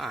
อ่า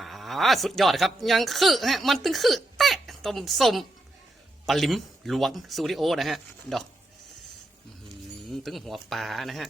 สุดยอดครับ ยังคือฮะ มันตึงคือแตะต้มส้มปลาลิมหลวงสูดิโอนะฮะดอกถึงหัวปลานะฮะ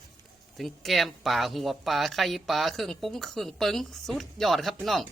ถึงแก้มปลาหัวปลาไข่ปลาเครื่องปรุงเครื่องปิงสุดยอดครับพี่น้อง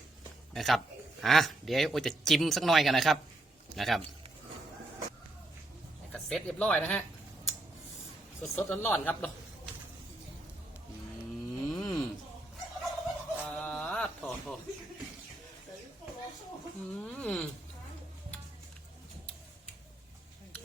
นะครับอะเดี๋ยวโอจะจิ้มสักหน่อยกันนะครับนะครับก็เสร็จเรียบร้อยนะฮะสดๆร้อนๆครับดอกอืมอ่าโถโถอื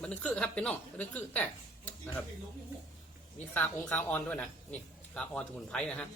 มันนึกคือครับพี่น้องมันนึกคือแต่นะครับ มีคาองคาออนด้วยนะนี่คาออนสมุนไพรนะฮะ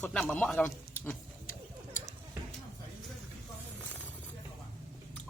สดน้ำมะม่วงกันอืม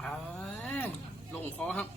อ่าลงคอครับ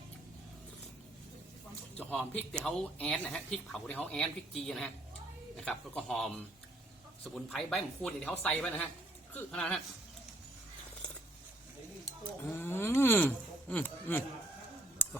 จะหอมพริกที่เขาแอนนะฮะพริกเผาที่เขาแอนพริกจีนะฮะนะครับ แล้วก็หอม สมุนไพรใบมะกรูดที่เขาใส่ไปนะฮะ คือขนาดฮะอืมอืมอืม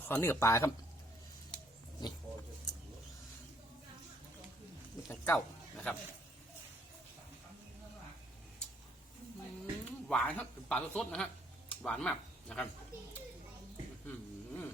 ขอเนื้อปลาครับนี่มีทั้งเก้านะครับอืมหวานครับเป็นปลาสดๆนะฮะหวานมากนะครับอื้อหือ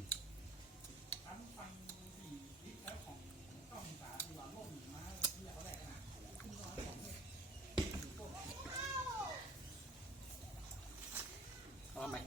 เอาใหม่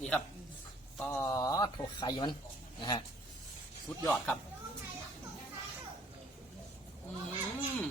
นี่ครับปอโถไข่มันนะฮะสุดยอดครับอืม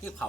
พี่เผา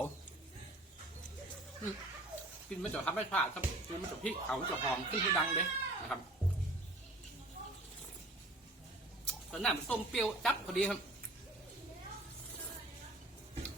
กินไม่จบครับไม่พลาดครับกินไม่จบพี่เผาจะหอมขึ้นผู้ดังเลยนะครับ ตอนนั้นส้มเปรี้ยวจับพอดีครับ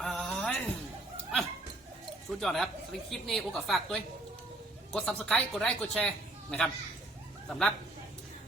อ้ายอะสุดยอดนะครับสำหรับคลิปนี้โอกาสฝากด้วย กด subscribe กดไลค์กดแชร์นะครับสำหรับ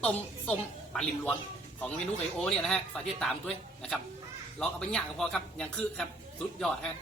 ต้มส้มปลาลิมหลวงของเมนูไก่โอเนี่ยนะฮะฝากที่ตามด้วยนะครับลองเอาไปย่างก็พอครับอย่างคือครับ สุดยอดฮะ